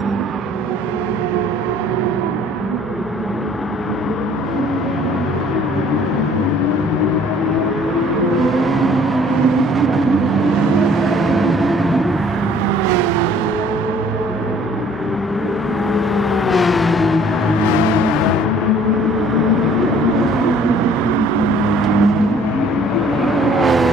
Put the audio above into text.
Peace.